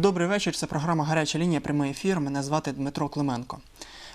Добрий вечір. Це програма Гаряча лінія прямий ефір. Мене звати Дмитро Клименко.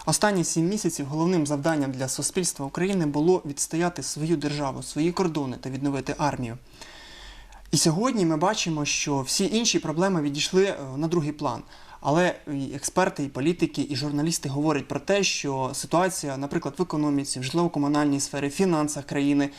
Останні сім місяців головним завданням для суспільства України було відстояти свою державу, свої кордони та відновити армію. І сьогодні ми бачимо, що всі інші проблеми відійшли е, на другий план. Але і експерти, і політики, і журналісти говорять про те, що ситуація, наприклад, в економіці, в житлово-комунальній сфері, в фінансах країни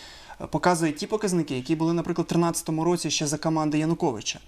е, показує ті показники, які були, наприклад, у 2013 році ще за команди Януковича.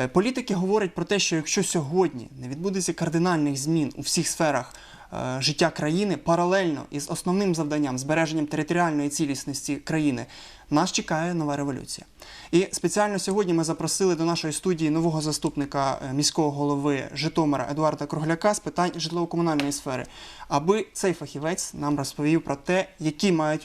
Е, Політики говорять про те, що якщо сьогодні не відбудеться кардинальних змін у всіх сферах е, життя країни, паралельно із основним завданням збереженням територіальної цілісності країни, нас чекає нова революція. І спеціально сьогодні ми запросили до нашої студії нового заступника е, міського голови Житомира Едуарда Кругляка з питань житлово-комунальної сфери, аби цей фахівець нам розповів про те, які мають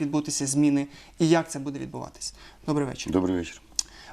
відбутися зміни і як це буде відбуватись. Добрий вечір. Добрий вечір.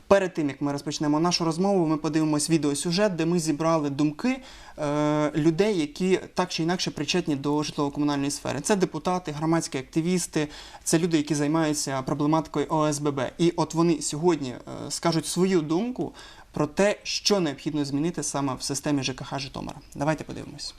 Перед тим як ми розпочнемо нашу розмову, ми подивимось відеосюжет, де ми зібрали думки е, людей, які так чи інакше причетні до житлово-комунальної сфери. Це депутати, громадські активісти, це люди, які займаються проблематикою ОСББ. І от вони сьогодні е, скажуть свою думку про те, що необхідно змінити саме в системі ЖКХ Житомира. Давайте подивимось.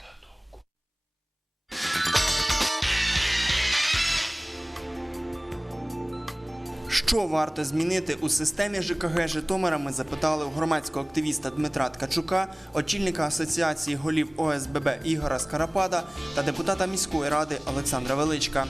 Що варто змінити у системі ЖКГ Житомира? Ми запитали у громадського активіста Дмитра Ткачука, очільника асоціації голів ОСББ Ігора Скарапада та депутата міської ради Олександра Величка.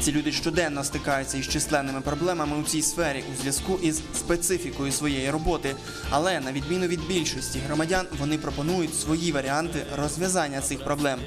Ці люди щоденно стикаються із численними проблемами у цій сфері у зв'язку із специфікою своєї роботи. Але на відміну від більшості громадян, вони пропонують свої варіанти розв'язання цих проблем.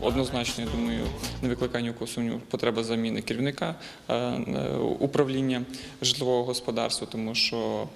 Однозначно, я думаю, не викликає ніякого сумніву потреба заміни керівника е, е, управління житлового господарства, тому що е,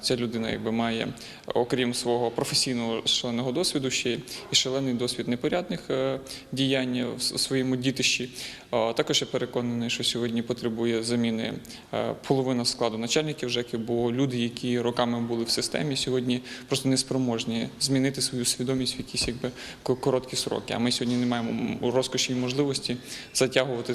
ця людина якби має, окрім свого професійного шаленого досвіду, ще і шалений досвід непорядних е, діянь в своєму дітищі. Е, Також я переконаний, що сьогодні потребує заміни е, половина складу начальників ЖЕКів, бо люди, які роками були в системі, сьогодні просто не спроможні змінити свою свідомість в якісь якби короткі сроки. А ми сьогодні не маємо розкоші і можливості затягувати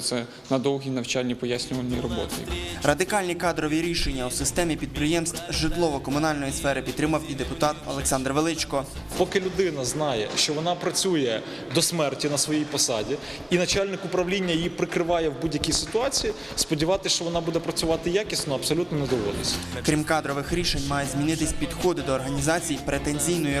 це на довгі навчальні пояснювальні роботи. Радикальні кадрові рішення у системі підприємств житлово-комунальної сфери підтримав і депутат Олександр Величко. Поки людина знає, що вона працює до смерті на своїй посаді, і начальник управління її прикриває в будь-якій ситуації, сподіватися, що вона буде працювати якісно, абсолютно не доводиться. Крім кадрових рішень, мають змінитись підходи до організації претензійної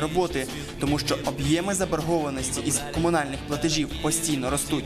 роботи, тому що об'єми заборгованості із комунальних платежів постійно ростуть.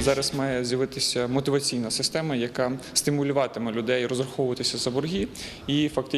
Зараз має з'явитися мотиваційна система, яка стимулюватиме людей розраховуватися за борги і фактично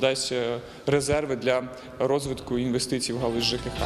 дасть е, резерви для розвитку інвестицій в галузь ЖКХ.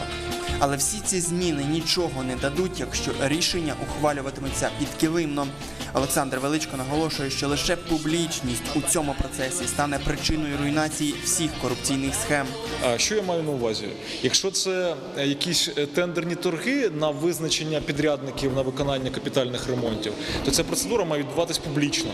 Але всі ці зміни нічого не дадуть, якщо рішення ухвалюватимуться підкилимно. Олександр Величко наголошує, що лише публічність у цьому процесі стане причиною руйнації всіх корупційних схем. А Що я маю на увазі? Якщо це е, якісь е, тендерні торги на визначення підрядників на виконання капітальних ремонтів, то ця процедура має відбуватись публічно.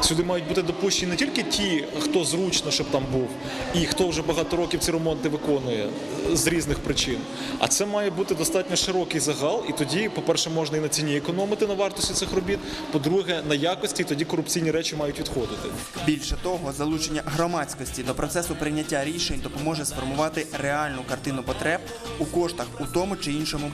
Сюди мають бути допущені не тільки ті, хто зручно, щоб там був, і хто вже багато років ці ремонти виконує е, з різних причин. А це має бути достатньо широкий загал, і тоді, по-перше, можна і на ціні економити на вартості цих робіт. По-друге, на якості, і тоді корупційні речі мають відходити. Більше того, залучення громадськості до процесу прийняття рішень допоможе сформувати реальну картину потреб у коштах у тому чи іншому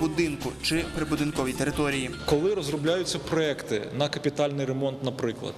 будинку чи прибудинковій території. Коли розробляються проекти на капітальний ремонт, наприклад.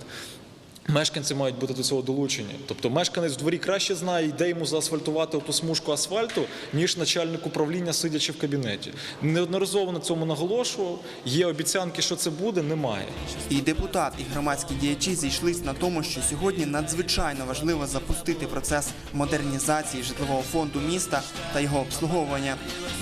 Мешканці мають бути до цього долучені. Тобто мешканець в дворі краще знає, де йому заасфальтувати ту смужку асфальту, ніж начальник управління, сидячи в кабінеті. Неодноразово на цьому наголошував. Є обіцянки, що це буде, немає. І депутат, і громадські діячі зійшлись на тому, що сьогодні надзвичайно важливо запустити процес модернізації житлового фонду міста та його обслуговування,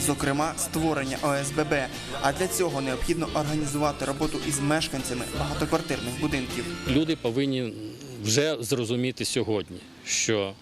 зокрема створення ОСББ. А для цього необхідно організувати роботу із мешканцями багатоквартирних будинків. люди повинні вже зрозуміти сьогодні, що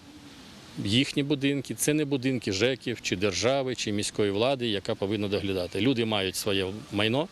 їхні будинки це не будинки ЖЕКів, чи держави, чи міської влади, яка повинна доглядати. Люди мають своє майно,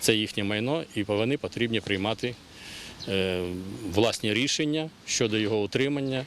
це їхнє майно, і вони потрібні приймати е, власні рішення щодо його утримання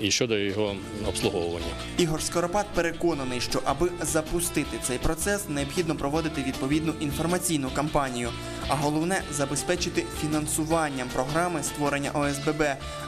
і щодо його обслуговування. Ігор Скоропад переконаний, що аби запустити цей процес, необхідно проводити відповідну інформаційну кампанію, а головне забезпечити фінансуванням програми створення ОСББ.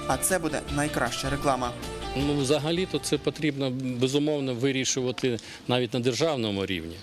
А це буде найкраща реклама. Ну, взагалі-то це потрібно безумовно вирішувати навіть на державному рівні.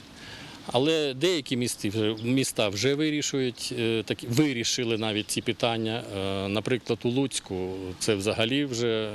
Але деякі місти міста вже вирішують, е, такі, вирішили навіть ці питання. Е, Наприклад, у Луцьку це взагалі вже е,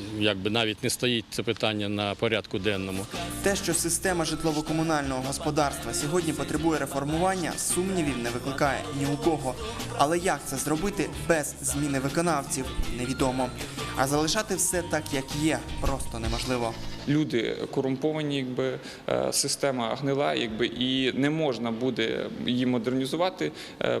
якби навіть не стоїть це питання на порядку денному. Те, що система житлово-комунального господарства сьогодні потребує реформування, сумнівів не викликає ні у кого. Але як це зробити без зміни виконавців, невідомо. А залишати все так, як є, просто неможливо. Люди корумповані, якби е, система гнила, якби і не можна буде її модернізувати е,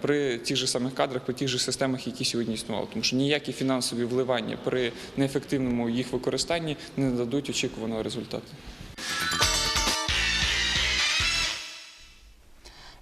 при тих же самих кадрах, при тих же системах, які сьогодні існували. Тому що ніякі фінансові вливання при неефективному їх використанні не дадуть очікуваного результату.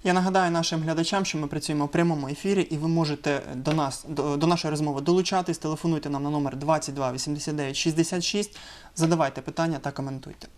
Я нагадаю нашим глядачам, що ми працюємо в прямому ефірі, і ви можете до нас до, до нашої розмови долучатись. Телефонуйте нам на номер 22 89 66, задавайте питання та коментуйте.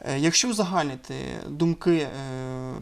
Е, Якщо узагальнити думки е,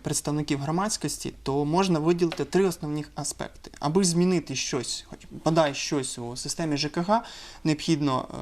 представників громадськості, то можна виділити три основні аспекти. Аби змінити щось, хоч бодай щось у системі ЖКГ, необхідно е,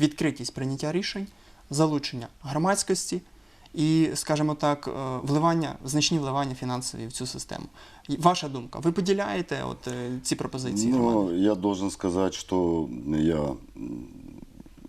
відкритість прийняття рішень, залучення громадськості і, скажімо так, е, вливання, значні вливання фінансові в цю систему. І Ваша думка, ви поділяєте от е, ці пропозиції громади? Ну, я должен сказать, что я м,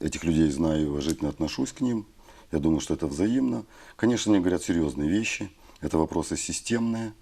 этих людей знаю и уважительно отношусь к ним. Я думаю, что это взаимно. Конечно, они говорят серьезные вещи. Это вопросы системные.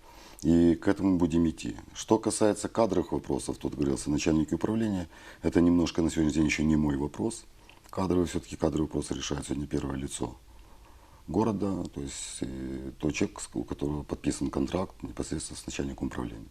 И к этому будем идти. Что касается кадровых вопросов, тут говорился начальники управления, это немножко на сегодняшний день еще не мой вопрос. Кадровые, все-таки кадровые вопросы решает сегодня первое лицо города, то есть э, тот человек, у которого подписан контракт непосредственно с начальником управления.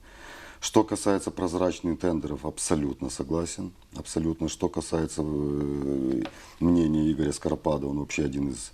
Что касается прозрачных тендеров, абсолютно согласен. Абсолютно. Что касается э, мнения Игоря Скоропада, он вообще один из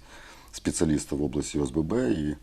специалистов в области ОСББ, и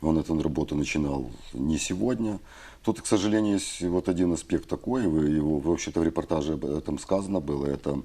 он эту работу начинал не сегодня. Тут, к сожалению, есть вот один аспект такой, его, вообще-то в репортаже об этом сказано было, это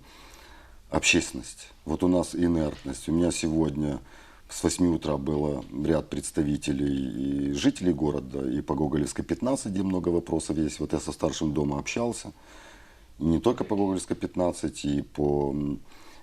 общественность. Вот у нас инертность. У меня сегодня с 8 утра было ряд представителей и жителей города, и по Гоголевской 15, где много вопросов есть. Вот я со старшим дома общался. И не только по Гоголевской 15, и по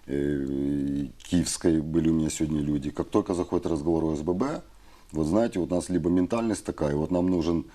э, Киевской были у меня сегодня люди. Как только заходит разговор о СББ, вот знаете, вот у нас либо ментальность такая, вот нам нужен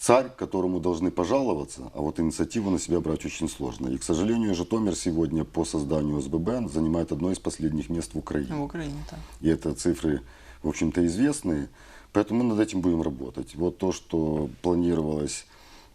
царь, которому должны пожаловаться, а вот инициативу на себя брать очень сложно. И, к сожалению, Житомир сегодня по созданию СББ занимает одно из последних мест в Украине. В Україні так. И это цифры, в общем-то, известные. Поэтому мы над этим будем работать. Вот то, что планировалось,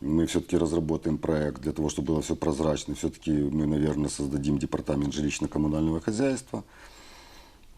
мы все-таки разработаем проект для того, чтобы было все прозрачно. Все-таки мы, наверное, создадим департамент жилищно-коммунального хозяйства.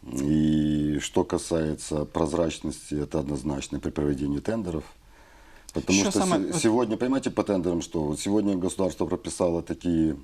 И что касается прозрачности, это однозначно при проведении тендеров. Потому Что что, самое- се- сегодня, понимаете, по тендерам, что вот сегодня государство прописало такие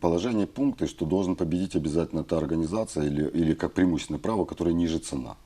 положения, пункты, что должен победить обязательно та организация или, или как преимущественное право, которое ниже цена.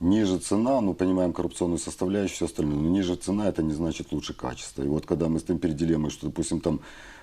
Ниже цена, ну, понимаем коррупционную составляющую, все остальное, но ниже цена это не значит лучше качество. И вот когда мы стоим перед дилеммой, что, допустим, там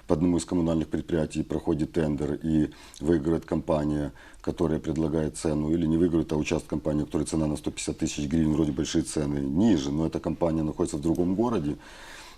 по одному из коммунальных предприятий проходит тендер и выигрывает компания, которая предлагает цену, или не выигрывает, а участвует компания, у которой цена на 150 тысяч гривен, вроде большие цены, ниже, но эта компания находится в другом городе,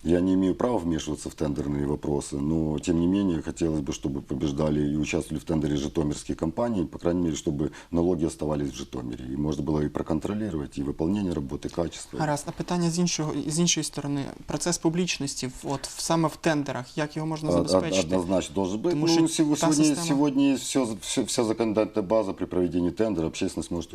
я не имею права вмешиваться в тендерные вопросы, но тем не менее хотелось бы, чтобы побеждали и участвовали в тендере житомирские компании, по крайней мере, чтобы налоги оставались в Житомире. И можно было и проконтролировать, и выполнение работы, качество. Гаразд, а питання з іншого з іншої сторони. Процес публічності, в- от в- саме в тендерах, як його можна Од- од- забезпечити? Однозначно должен быть. Потому Ну, что сего- та сегодня, система- сегодня есть все, все- вся законодательная база при проведении тендера, общественность может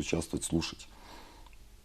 участвовать, слушать.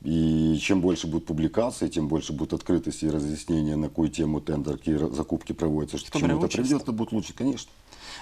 И чем больше будет публикаций, тем больше будет открытости и разъяснения, на какую тему тендер, какие ра- закупки проводятся, что к Кто чему это берет приведет, участие? это будет лучше, конечно.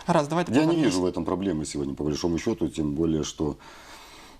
Гаразд, давайте Я не повернемось. вижу в этом проблемы сегодня, по большому счету, тем более, что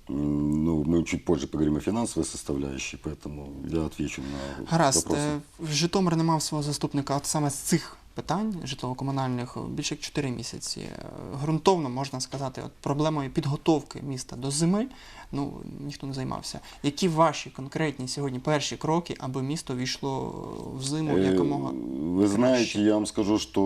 м, ну, мы чуть позже поговорим о финансовой составляющей, поэтому я отвечу на Гаразд, вопросы. е, Житомир не мав свого заступника от саме з цих питань житлово-комунальних більше як 4 місяці. Е, Грунтовно можна сказати, от проблемою підготовки міста до зими ну ніхто не займався. Які ваші конкретні сьогодні перші кроки, аби місто війшло в зиму Э, якомога? Вы знаете, краще? я вам скажу, что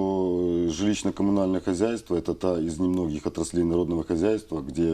жилищно-коммунальное хозяйство – это та из немногих отраслей народного хозяйства, где,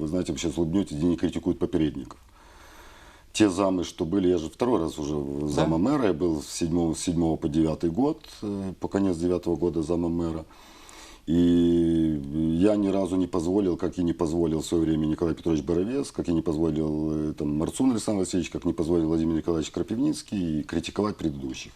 вы знаете, вы сейчас улыбнетесь, где не критикуют попередников. Те замы, что были, я же второй раз уже зама мэра, я был с 7, с 7 по 9 год, э, по конец 9 года зама мэра. И я ни разу не позволил, как и не позволил в свое время Николай Петрович Боровец, как и не позволил э, там, Марцун Александр Васильевич, как не позволил Владимир Николаевич Крапивницкий критиковать предыдущих.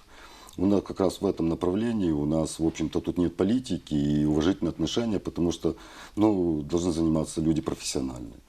У нас как раз в этом направлении, у нас, в общем-то, тут нет политики и уважительные отношения, потому что, ну, должны заниматься люди профессиональные.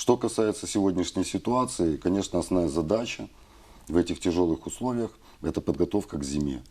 Что касается сегодняшней ситуации, конечно, основная задача в этих тяжелых условиях – это подготовка к зиме.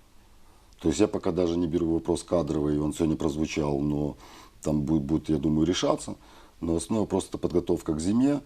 То есть я пока даже не беру вопрос кадровый, он сегодня прозвучал, но там будет, будет, я думаю, решаться. Но основной вопрос это подготовка к зиме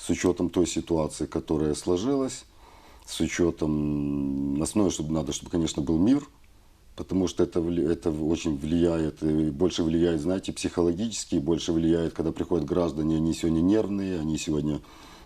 с учетом той ситуации, которая сложилась, с учетом основное, чтобы надо, чтобы, конечно, был мир, потому что это, вли- это очень влияет, и больше влияет, знаете, психологически, и больше влияет, когда приходят граждане, они сегодня нервные, они сегодня,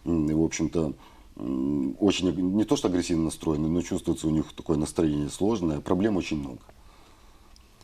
м, в общем-то, м, очень, аг- не то что агрессивно настроены, но чувствуется у них такое настроение сложное, проблем очень много.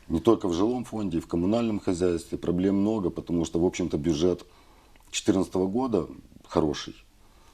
Не только в жилом фонде, и в коммунальном хозяйстве проблем много, потому что, в общем-то, бюджет 2014 года хороший.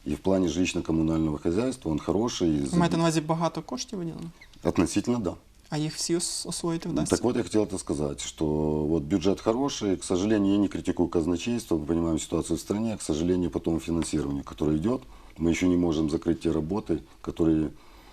И в плане жилищно-коммунального хозяйства он хороший. и Ви маєте на увазі багато коштів виділено? Относительно да. А їх всі ос- освоїти вдасться? Так вот, я хотел это сказать, что вот бюджет хороший, к сожалению, я не критикую казначейство, мы понимаем ситуацию в стране, к сожалению, потом финансирование, которое идет, мы еще не можем закрыть те работы, которые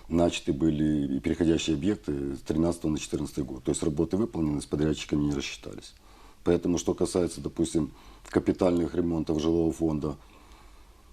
начаты были, и переходящие объекты с 13 на 14 год. То есть работы выполнены, с подрядчиками не рассчитались. Поэтому, что касается, допустим, капитальных ремонтов жилого фонда,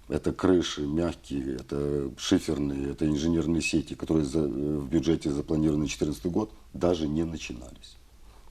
это крыши мягкие, это шиферные, это инженерные сети, которые за- э, в бюджете запланированы на 2014 год, даже не начинались.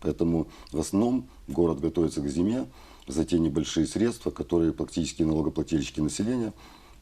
Поэтому в основном город готовится к зиме за те небольшие средства, которые практически налогоплательщики населения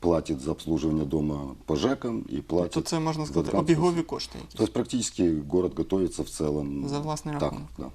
платят за обслуживание дома по ЖЭКам и платят То це можна за сказати транспорт. обігові кошти. якісь. То есть практически город готовится в целом. За власний так, рахунок. да.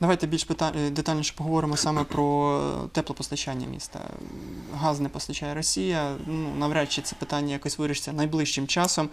Давайте більш е, детальніше поговоримо саме про теплопостачання міста. Газ не постачає Росія. Ну навряд чи це питання якось вирішиться найближчим часом.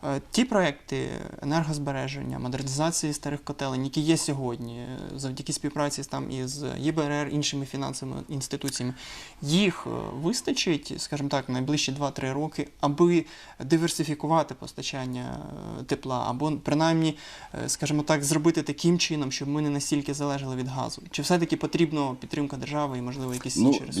Е, Ті проекти енергозбереження, модернізації старих котелень, які є сьогодні, е, завдяки співпраці там із ЄБРР, іншими фінансовими інституціями, їх е, вистачить, скажімо так, найближчі 2-3 роки, аби диверсифікувати постачання е, тепла, або принаймні, е, скажімо так, зробити таким чином, щоб ми не настільки залежали від газу. Чи все-таки потрібна підтримка держави і, можливо, якісь Ну, інші ресурси?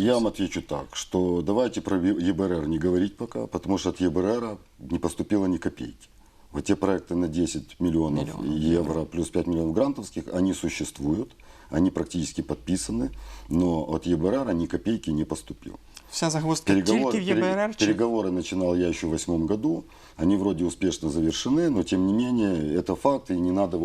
я вам отвечу так, что давайте про ЕБРР не говорить поки, потому что от ЕБРР не поступило ни копейки. Вот те проекты на 10 миллионов, Миллион. евро плюс 5 миллионов грантовских, они существуют, они практически подписаны, но от ЕБРР ни копейки не поступило. Вся загвоздка Переговоры, тільки в ЄБРР чи переговоры начинал я еще в восьмом году. Они вроде успешно завершены, но тем не менее это факт, и не надо, в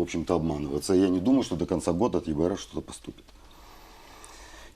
общем-то, обманываться. Я не думаю, что до конца года от ЕБР что-то поступит.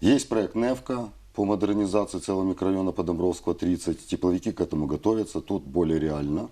Есть проект НЕВКа по модернизации целого микрорайона Подобровского 30. Тепловики к этому готовятся, тут более реально.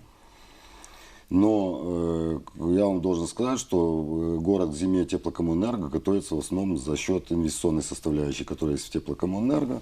Но э, я вам должен сказать, что э, город к зиме теплокоммунэнерго готовится в основном за счет инвестиционной составляющей, которая есть в теплокоммунэнерго.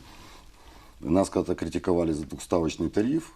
Нас когда-то критиковали за двухставочный тариф.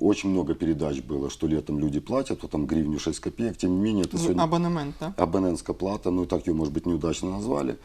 Очень много передач было, что летом люди платят, вот там гривню 6 копеек. Тем не менее, это з- сегодня абонемент, так? абонентская плата, ну и так ее, может быть, неудачно назвали,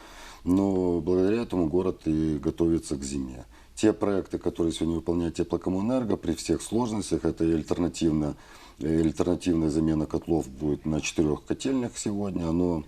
но благодаря этому город и готовится к зиме. Те проекты, которые сегодня выполняет теплокоммунэнерго, при всех сложностях, это и альтернативно, э, альтернативная замена котлов будет на четырех котельнях сегодня, оно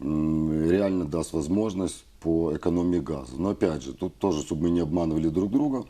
реально даст возможность по экономии газа. Но опять же, тут тоже, чтобы мы не обманывали друг друга,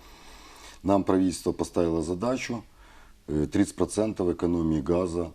нам правительство поставило задачу э, 30% экономии газа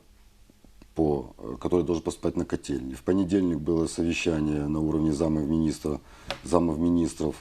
по, э, который должен поступать на котельни. В понедельник было совещание на уровне замов министра, замов министров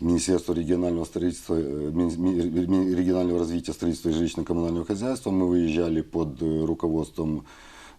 Министерства регионального строительства, э, регионального развития строительства и жилищно-коммунального хозяйства. Мы выезжали под э, руководством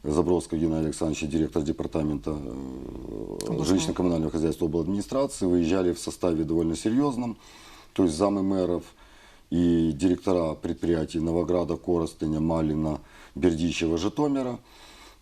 Забровского Геннадия Александровича, директор департамента э, жилищно-коммунального хозяйства обладминистрации. Выезжали в составе довольно серьезном, то есть замы мэров и директора предприятий Новограда, Коростыня, Малина, Бердичева, Житомира.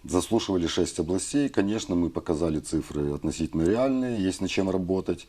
Заслушивали шесть областей. Конечно, мы показали цифры относительно реальные, есть над чем работать.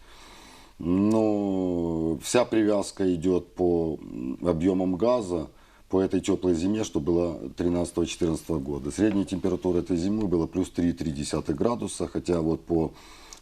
Но вся привязка идет по объемам газа по этой теплой зиме, что было 13-14 года. Средняя температура этой зимы была плюс 3,3 градуса, хотя вот по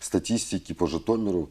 статистике, по Житомиру,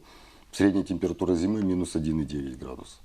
средняя температура зимы минус 1,9 градуса.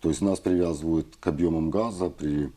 То есть нас привязывают к объемам газа при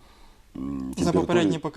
температуре-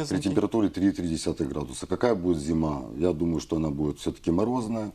при температуре 3,3 градуса. Какая будет зима? Я думаю, что она будет все-таки морозная.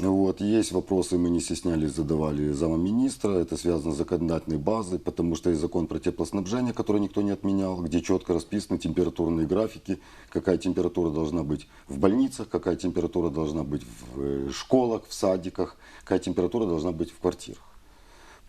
Вот. Есть вопросы, мы не стеснялись, задавали замминистра. Это связано с законодательной базой, потому что есть закон про теплоснабжение, который никто не отменял, где четко расписаны температурные графики, какая температура должна быть в больницах, какая температура должна быть в э, школах, в садиках, какая температура должна быть в квартирах.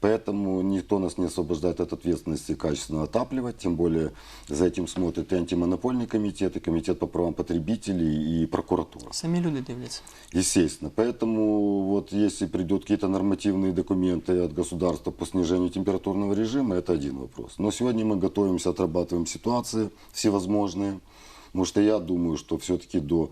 Поэтому никто нас не освобождает от ответственности качественно отапливать, тем более за этим смотрит и антимонопольный комитет, и комитет по правам потребителей, и прокуратура. Самі люди дивляться. Естественно. Поэтому вот если придут какие-то нормативные документы от государства по снижению температурного режима, это один вопрос. Но сегодня мы готовимся, отрабатываем ситуации всевозможные. Потому что я думаю, что все-таки до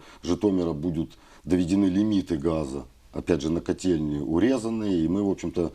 Житомира будут доведены лимиты газа, опять же, на котельни урезанные, и мы, в общем-то,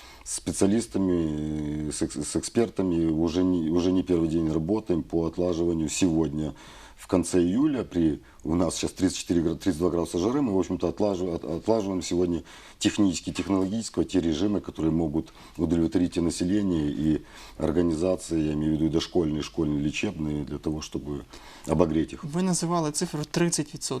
специалистами, с, экс- с экспертами уже не, уже не первый день работаем по отлаживанию сегодня в конце июля, при, у нас сейчас 34, гра- 32 градуса жары, мы, в общем-то, отлаживаем, от- отлаживаем сегодня технически, технологически те режимы, которые могут удовлетворить и население, и организации, я имею в виду и дошкольные, школьные, лечебные, для того, чтобы обогреть их. Ви називали цифру 30%.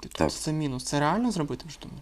Тобто Так. це мінус. Це реально зробити в Житомирі?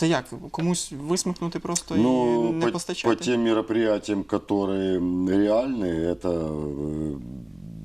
Це як? Комусь висмикнути просто і Ну, не по, по постачати? тем мероприятиям, которые м, реальные, это э,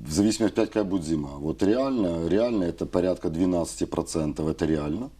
в зависимости от какая будет зима. Вот реально, реально это порядка 12%, это реально.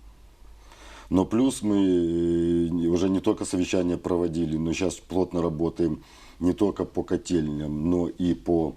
Но плюс мы э, уже не только совещания проводили, но сейчас плотно работаем не только по котельням, но и по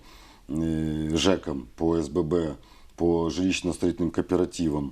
э, ЖЭКам, по СББ, по жилищно-строительным кооперативам,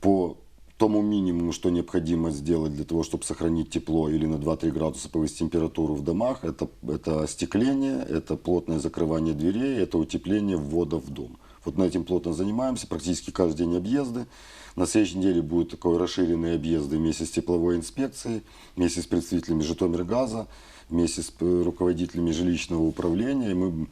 по тому минимуму, что необходимо сделать для того, чтобы сохранить тепло или на 2-3 градуса повысить температуру в домах, это, это остекление, это плотное закрывание дверей, это утепление ввода в дом. Вот на этим плотно занимаемся, практически каждый день объезды. На следующей неделе будут такой расширенные объезды вместе с тепловой инспекцией, вместе с представителями Житомиргаза, вместе с э, руководителями жилищного управления. Мы,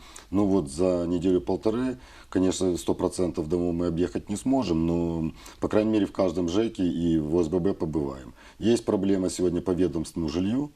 ну вот за неделю-полторы, конечно, 100% домов мы объехать не сможем, но, по крайней мере, в каждом ЖЭКе и в ОСББ побываем. Есть проблема сегодня по ведомственному жилью.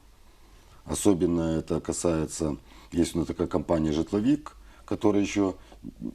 Особенно это касается, есть у нас такая компания «Житловик», которая еще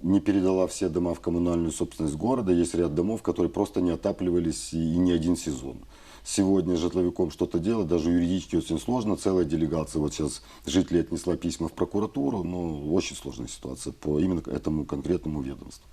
не передала все дома в коммунальную собственность города. Есть ряд домов, которые просто не отапливались и не один сезон. Сегодня с житловиком что-то делать, даже юридически очень сложно. Целая делегация, вот сейчас жители отнесла письма в прокуратуру, но очень сложная ситуация по именно этому конкретному ведомству.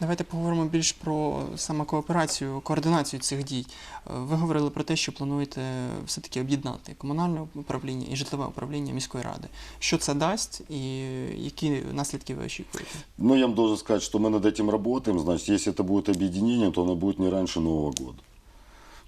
Давайте поговоримо більш про саме кооперацію, координацію цих дій. Е, Ви говорили про те, що плануєте все-таки об'єднати комунальне управління і житлове управління міської ради. Що це дасть і які наслідки ви очікуєте? Ну, я вам должен сказать, что мы над этим работаем. Значит, если это будет объединение, то оно будет не раньше Нового года.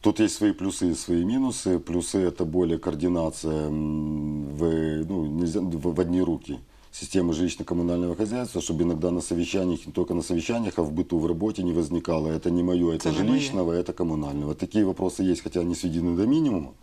Тут есть свои плюсы и свои минусы. Плюсы – это более координация в, ну, нельзя, в, в одни руки системы жилищно-коммунального хозяйства, чтобы иногда на совещаниях, не только на совещаниях, а в быту, в работе не возникало. Это не мое, это Это жилищного, это коммунального. Такие вопросы есть, хотя они сведены до минимума.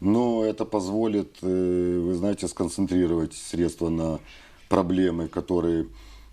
Но это позволит, э, вы знаете, сконцентрировать средства на проблемы, которые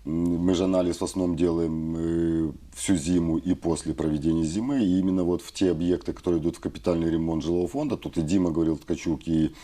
мы же анализ в основном делаем э, всю зиму и после проведения зимы. И именно вот в те объекты, которые идут в капитальный ремонт жилого фонда, тут и Дима говорил, Ткачук и,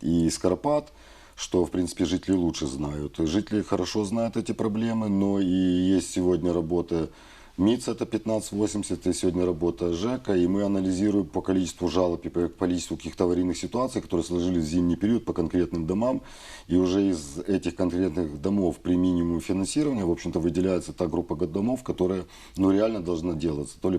и Скоропад, что, в принципе, жители лучше знают. Жители хорошо знают эти проблемы, но и есть сегодня работа МИЦ это 1580, и сегодня работа ЖЭКа, и мы анализируем по количеству жалоб и по количеству каких-то аварийных ситуаций, которые сложились в зимний период по конкретным домам, и уже из этих конкретных домов при минимуме финансирования, в общем-то, выделяется та группа домов, которая, ну, реально должна делаться, то ли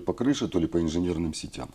по крыше, то ли по инженерным сетям.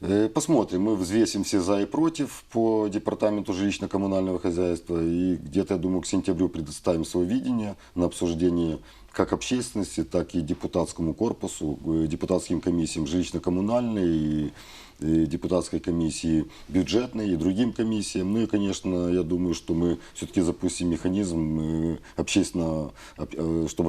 Э, Посмотрим, мы взвесим все за и против по департаменту жилищно-коммунального хозяйства. И где-то, я думаю, к сентябрю предоставим свое видение на обсуждение как общественности, так и депутатскому корпусу, э, депутатским комиссиям жилищно-коммунальной и депутатской комиссии бюджетной и другим комиссиям. Ну и, конечно, я думаю, что мы все-таки запустим механизм, э, общественно, об- э, чтобы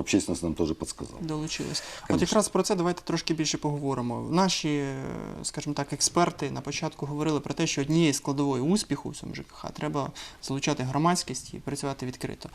общественность нам тоже подсказала. Долучились. От Конечно. якраз про це давайте трошки більше поговоримо. Наші, е, скажімо так, експерти на початку говорили про те, що однією складовою успіху в цьому ЖКХ треба залучати громадськість і працювати відкрито.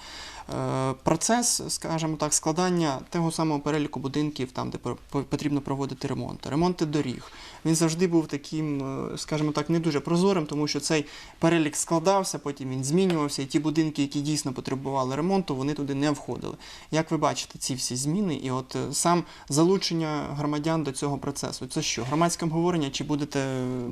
Е, Процес, скажімо так, складає. складання того самого переліку будинків, там де по- по- потрібно проводити ремонти, ремонти доріг. Він завжди був таким, е, скажімо так, не дуже прозорим, тому що цей перелік складався, потім він змінювався, і ті будинки, які дійсно потребували ремонту, вони туди не входили. Як ви бачите ці всі зміни, і от е, сам залучення громадян до цього процесу, це що, громадське обговорення, чи будете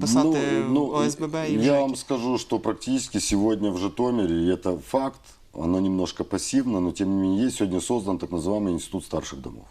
писати в ОСББ і в Я ЖЕКи? вам скажу, что практически сегодня в Житомире, и это факт, оно немножко пассивно, но тем не менее есть сегодня создан так называемый институт старших домов.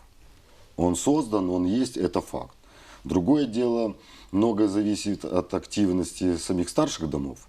Он создан, он есть, это факт. Другое дело, многое зависит от активности самих старших домов.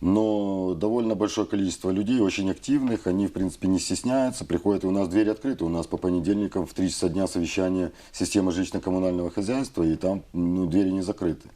Но довольно большое количество людей, очень активных, они, в принципе, не стесняются, приходят, и у нас двери открыты, у нас по понедельникам в 3 часа дня совещание системы жилищно-коммунального хозяйства, и там ну, двери не закрыты.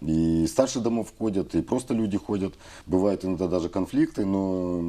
И старшие домов входят, и просто люди ходят. Бывают иногда даже конфликты, но,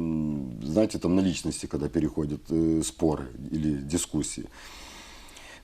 знаете, там на личности, когда переходят э, споры или дискуссии.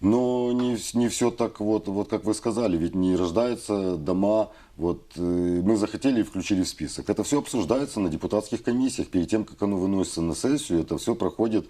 Но не, не все так вот, вот как вы сказали, ведь не рождаются дома, вот э, мы захотели и включили в список. Это все обсуждается на депутатских комиссиях, перед тем, как оно выносится на сессию, это все проходит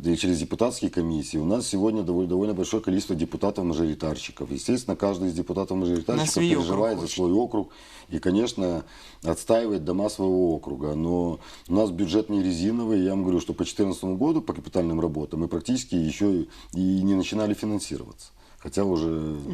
через депутатские комиссии. У нас сегодня довольно, довольно большое количество депутатов-мажоритарщиков. Естественно, каждый из депутатов-мажоритарщиков переживает за свой округ и, конечно, отстаивает дома своего округа. Но у нас бюджет не резиновый. Я вам говорю, что по 2014 году по капитальным работам мы практически еще и не начинали финансироваться. Хотя уже...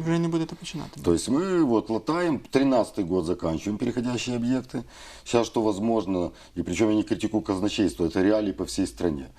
Вже не будете починати. То есть мы вот латаем, 13 год заканчиваем переходящие объекты. Сейчас что возможно, и причем я не критикую казначейство, это реалии по всей стране.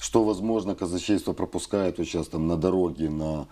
Что возможно, казначейство пропускает вот сейчас там на дороги, на,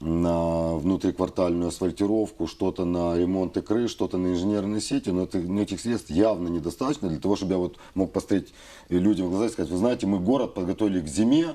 на внутриквартальную асфальтировку, что-то на ремонты крыш, что-то на инженерные сети, но, это, но этих средств явно недостаточно для того, чтобы я вот мог посмотреть людям в глаза и сказать, вы знаете, мы город подготовили к зиме,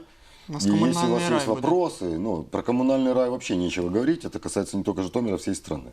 У нас и если у вас есть буде. вопросы, ну, про коммунальный рай вообще нечего говорить, это касается не только Житомира, а всей страны.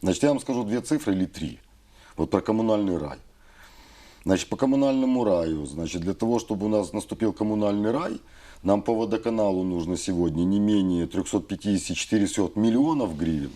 Значит, я вам скажу две цифры или три. Вот про коммунальный рай. Значит, по коммунальному раю, значит, для того, чтобы у нас наступил коммунальный рай, нам по водоканалу нужно сегодня не менее 350-400 миллионов гривен.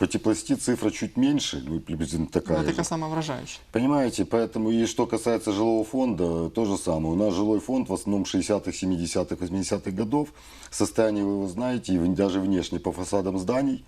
По теплости цифра чуть меньше, ну, приблизительно такая Вона же. така сама вражаюча. Понимаете, поэтому и что касается жилого фонда, то же самое. У нас жилой фонд в основном 60-х, 70-х, 80-х годов. Состояние вы его знаете, и даже внешне по фасадам зданий.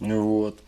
Вот.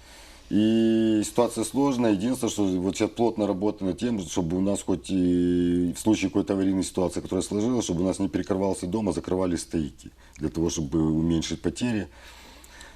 И ситуация сложная. Единственное, что вот сейчас плотно работаю над тем, чтобы у нас хоть и в случае какой-то аварийной ситуации, которая сложилась, чтобы у нас не перекрывался дом, а закрывали стояки. Для того, чтобы уменьшить потери.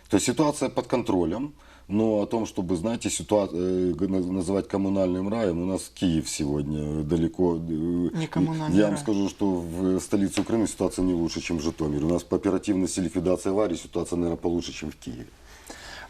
То есть ситуация под контролем, но о том, чтобы, знаете, ситуа- э, г- на- называть коммунальным раем, у нас Киев сегодня далеко. э, Не коммунальный Я вам рай. скажу, что в столице Украины ситуация не лучше, чем в Житомире. У нас по оперативности ликвидации аварий ситуация, наверное, получше, чем в Киеве.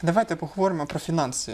Давайте поговоримо про фінанси.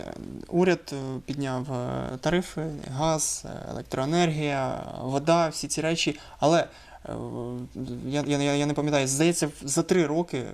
Уряд е, підняв е, тарифи, газ, е, електроенергія, вода, всі ці речі. Але е, я, я, я- я не пам'ятаю, здається, за три роки е,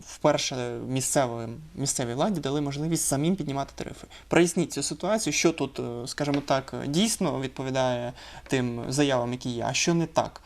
вперше місцевим, місцевій владі дали можливість самим піднімати тарифи. Проясніть цю ситуацію, що тут, е, скажімо так, дійсно відповідає тим заявам, які є, а що не так.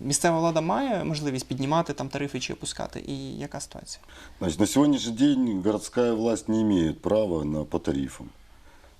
Місцева влада має можливість піднімати там тарифи чи опускати, і яка ситуація? Значит, на сегодняшний день городская власть не имеет права на, по тарифам.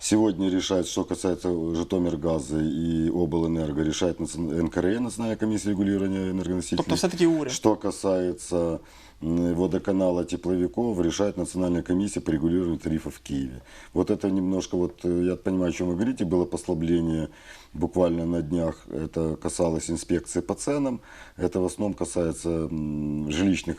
Сегодня решает, что касается Житомиргаза и облэнерго, решает НКРЕ, Национальная комиссия регулирования энергоносителей. Тобто все-таки уряд. Что касается водоканала тепловиков, решает Национальная комиссия по регулированию тарифов в Киеве. Вот это немножко, вот э, я понимаю, о чем вы говорите, было послабление буквально на днях, это касалось инспекции по ценам, это в основном касается жилищных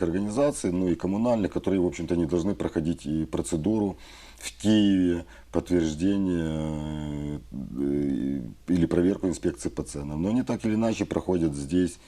организаций, ну и коммунальных, которые, в общем-то, не должны проходить и процедуру в Киеве подтверждение э, или проверку инспекции по ценам. Но они так или иначе проходят здесь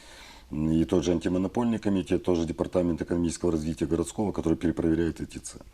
и тот же антимонопольный комитет, тоже департамент экономического развития городского, который перепроверяет эти цены.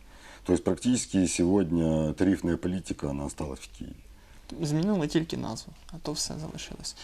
То есть практически сегодня тарифная политика, она осталась в Киеве. Змінили тільки назву, а то все залишилось.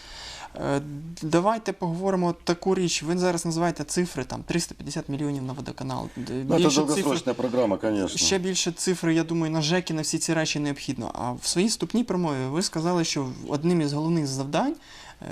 Е, Давайте поговоримо таку річ. Ви зараз називаєте цифри там 350 мільйонів на водоканал. Д- Ну, Це довгосрочна программа, конечно. Ще більше цифри, я думаю, на ЖЕКи на всі ці речі необхідно. А в своїй вступній промові ви сказали, що одним із головних завдань е,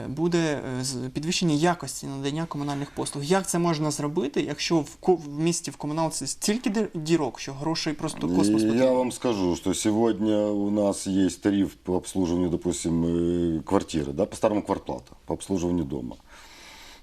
буде е, з- підвищення якості надання комунальних послуг. Як це можна зробити, якщо в, ко- в місті в комуналці стільки дир- дірок, що грошей просто космос И потрібен? Я вам скажу, что сегодня у нас есть тариф по обслуживанию, допустим, э, квартиры, да, по старому квартплата, по обслуживанию дома.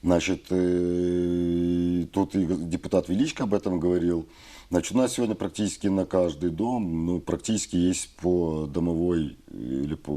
Значит, э, тут и депутат Величко об этом говорил. Значит, у нас сегодня практически на каждый дом, ну, практически есть по домовой или по,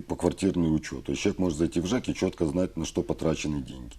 по квартирный учет. То есть человек может зайти в ЖЭК и четко знать, на что потрачены деньги.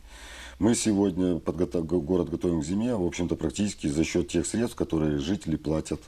Мы сегодня подготов- город готовим к зиме, в общем-то, практически за счет тех средств, которые жители платят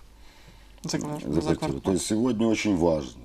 За, за квартиру. квартиру. То есть сегодня очень важно,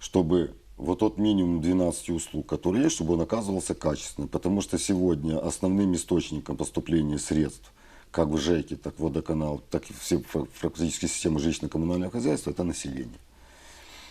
чтобы вот тот минимум 12 услуг, который есть, чтобы он оказывался качественным. Потому что сегодня основным источником поступления средств как в ЖЭКе, так водоканал, так и все практически системы жилищно-коммунального хозяйства, это население.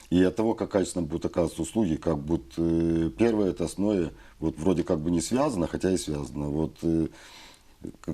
И от того, как качественно будут оказываться услуги, как будут, э, первое, это основе, вот вроде как бы не связано, хотя и связано. Вот э,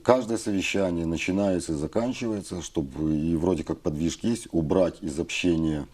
каждое совещание начинается и заканчивается, чтобы, и вроде как подвижки есть, убрать из общения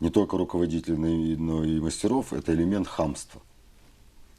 не только руководителей, но и, мастеров, это элемент хамства.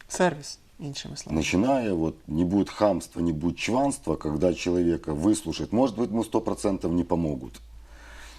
Сервіс, іншими словами. Начиная, вот, не будет хамства, не будет чванства, когда человека выслушают. Может быть, ему сто процентов не помогут.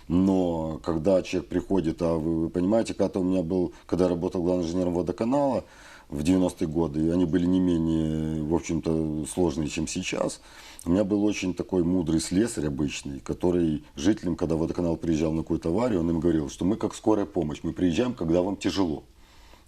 Но когда человек приходит, а вы, вы понимаете, когда у меня был, когда я работал главным инженером водоканала в 90-е годы, они были не менее, в общем-то, сложные, чем сейчас, у меня был очень такой мудрый слесарь обычный, который жителям, когда водоканал приезжал на какую-то аварию, он им говорил, что мы как скорая помощь, мы приезжаем, когда вам тяжело.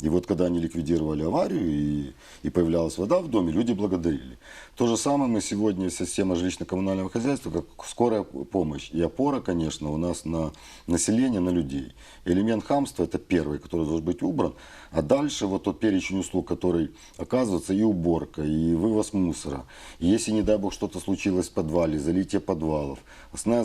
И вот когда они ликвидировали аварию и, и появлялась вода в доме, люди благодарили. То же самое мы сегодня, система жилищно-коммунального хозяйства, как скорая помощь. И опора, конечно, у нас на население, на людей. Элемент хамства – это первый, который должен быть убран. А дальше вот тот перечень услуг, который оказывается и уборка, и вывоз мусора. И если, не дай бог, что-то случилось в подвале, залитие подвалов. Основная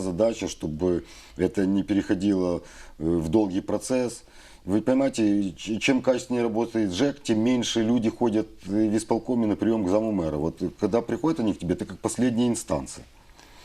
задача, чтобы это не переходило э, в долгий процесс – вы понимаете, чем качественнее работает ЖЭК, тем меньше люди ходят э, в исполкоме на прием к заму мэра. Вот э, когда приходят они к тебе, это как последняя инстанция.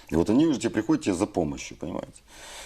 И вот они уже тебе приходят тебе за помощью, понимаете.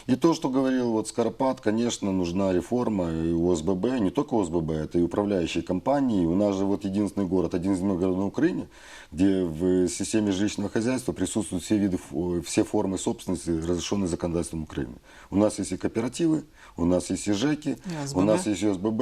И то, что говорил вот Скоропад, конечно, нужна реформа и ОСББ, не только ОСББ, это и управляющие компании. У нас же вот единственный город, один из городов на Украине, где в системе жилищного хозяйства присутствуют все виды, ф- все формы собственности, разрешенные законодательством Украины. У нас есть и кооперативы, у нас есть и ЖЭКи, И ОСББ. у нас есть и ОСББ,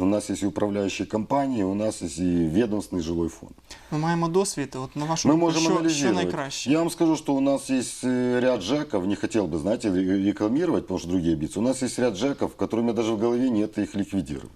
у нас есть и управляющие компании, у нас есть и ведомственный жилой фонд. Ми маємо досвід. От на вашу Мы думку, можем що, що анализировать. найкраще? Я вам скажу, что у нас есть э, ряд ЖЭКов, не хотел бы, знаете, ре- рекламировать, потому что другие бьются. У нас есть ряд ЖЭКов, которым у меня даже в голове нет их ликвидировать.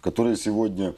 Которые сегодня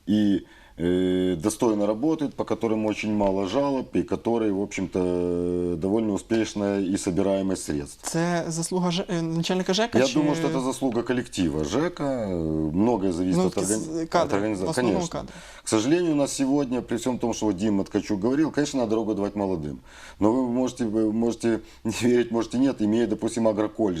и э, достойно работают, по которым очень мало жалоб, и которые, в общем-то, э, довольно успешная и собираемость средств. Це заслуга Ж... начальника ЖЕКа? Я чи... думаю, что это заслуга коллектива ЖЭКа. Э, Многое зависит Ну, от, органи- от кадры, в организации. Конечно. кадры. К сожалению, у нас сегодня, при всем том, что Дима Ткачук говорил, конечно, надо дорогу давать молодым. Но вы можете, вы можете не верить, можете нет, имея, допустим, агроколледж,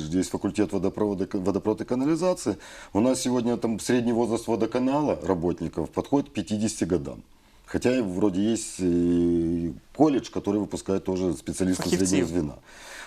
здесь факультет водопровода, водопровода и канализации, у нас сегодня там средний возраст водоканала работников подходит к 50 годам. Хотя вроде есть э, колледж, который выпускает тоже специалистов Фахивцев. среднего звена.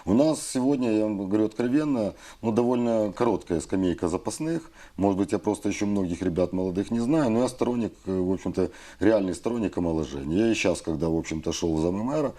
У нас сегодня, я вам говорю откровенно, ну, довольно короткая скамейка запасных. Может быть, я просто еще многих ребят молодых не знаю, но я сторонник, э, в общем-то, реальный сторонник омоложения. Я и сейчас, когда, в общем-то, шел замы мэра,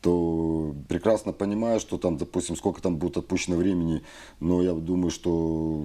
то прекрасно понимаю, что там, допустим, сколько там будет отпущено времени, но я думаю, что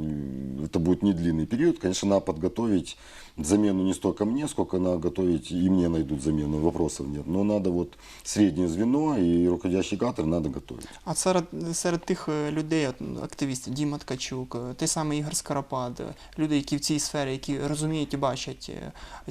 это будет не длинный период. Конечно, надо подготовить замену не столько мне, сколько надо готовить, и мне найдут замену, вопросов нет. Но надо вот среднее звено и руководящий кадр надо готовить. А серед, серед тих е, людей, активістів, Діма Ткачук, е, той самий Ігор Скоропад, е, люди, які в цій сфері, які розуміють і бачать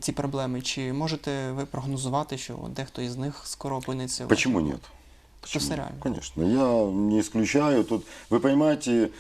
ці проблеми, чи можете ви прогнозувати, що дехто із них скоро опиниться в Почему реально. Конечно, я не исключаю. Тут, вы понимаете,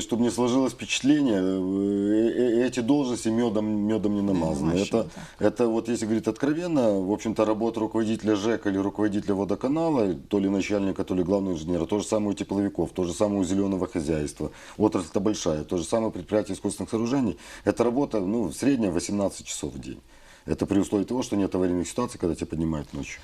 чтобы не сложилось впечатление, э, э, эти должности медом, медом не намазаны. намащены, это, это вот если говорить откровенно, в общем-то, работа руководителя ЖЭК или руководителя водоканала, то ли начальника, то ли главного инженера, то же самое у тепловиков, то же самое у зеленого хозяйства. Отрасль-то большая, то же самое предприятие искусственных сооружений. Это работа, ну, в среднем 18 часов в день. Это при условии того, что нет аварийных ситуаций, когда тебя поднимают ночью.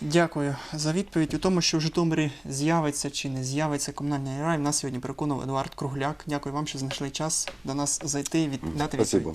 Дякую за відповідь. У тому, що в Житомирі з'явиться чи не з'явиться комунальний рай, нас сьогодні переконав Едуард Кругляк. Дякую вам, що знайшли час до нас зайти і від... дати відповідь. Спасибо.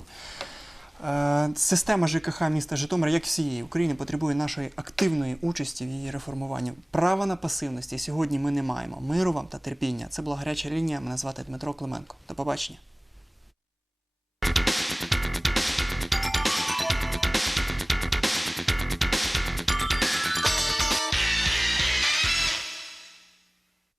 Е, Система ЖКХ міста Житомира, як всієї України, потребує нашої активної участі в її реформуванні. Права на пасивності сьогодні ми не маємо. Миру вам та терпіння. Це була гаряча лінія. Мене звати Дмитро Клименко. До побачення.